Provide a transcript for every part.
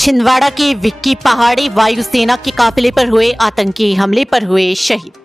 छिंदवाड़ा के विक्की पहाड़ी वायुसेना के काफिले पर हुए आतंकी हमले पर हुए शहीद।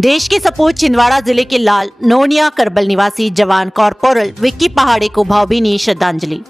देश के सपूत छिंदवाड़ा ज़िले के लाल नोनिया करबल निवासी जवान कॉर्पोरल विक्की पहाड़े को भावभीनी श्रद्धांजलि।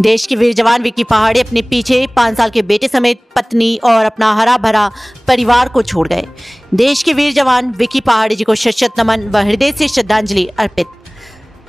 देश के वीर जवान विक्की पहाड़े अपने पीछे पाँच साल के बेटे समेत पत्नी और अपना हरा भरा परिवार को छोड़ गए। देश के वीर जवान विक्की पहाड़ी जी को शत नमन व हृदय से श्रद्धांजलि अर्पित।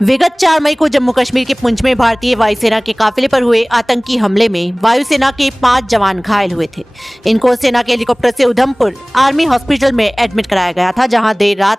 विगत चार मई को जम्मू कश्मीर के पुंछ में भारतीय वायुसेना के काफिले पर हुए आतंकी हमले में वायुसेना के पाँच जवान घायल हुए थे। इनको सेना के हेलीकॉप्टर से उधमपुर आर्मी हॉस्पिटल में एडमिट कराया गया था, जहाँ देर रात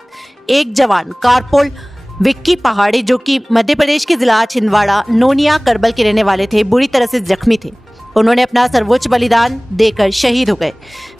एक जवान कारपोल विक्की पहाड़ी, जो कि मध्य प्रदेश के जिला छिंदवाड़ा, नोनिया, करबल के रहने वाले थे, बुरी तरह से जख्मी थे। उन्होंने अपना सर्वोच्च बलिदान देकर शहीद हो गए।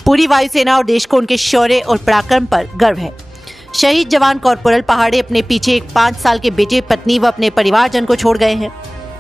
पूरी वायुसेना और देश को उनके शौर्य और पराक्रम पर गर्व है। शहीद जवान कॉर्पोरल पहाड़े अपने पीछे एक पाँच साल के बेटे, पत्नी व अपने परिवारजन को छोड़ गए हैं।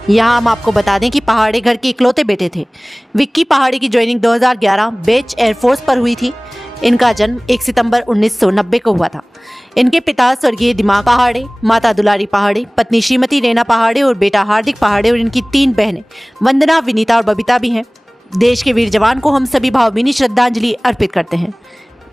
यहाँ हम आपको बता दें कि पहाड़े घर के इकलौते बेटे थे। विक्की पहाड़ी की ज्वाइनिंग 2011 बेच एयरफोर्स पर हुई थी। इनका जन्म 1 सितंबर 1990 को हुआ था। इनके पिता स्वर्गीय दिमाग पहाड़े, माता दुलारी पहाड़े, पत्नी श्रीमती रेना पहाड़े और बेटा हार्दिक पहाड़े और इनकी तीन बहनें, वंदना, विनीता और बबीता भी हैं। देश के वीर जवान को हम सभी भावभीनी श्रद्धांजलि अर्पित करते हैं।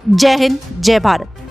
जय हिंद, जय भारत।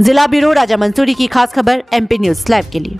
जिला ब्यूरो राजा मंसूरी की खास खबर एमपी न्यूज़ लाइव के लिए।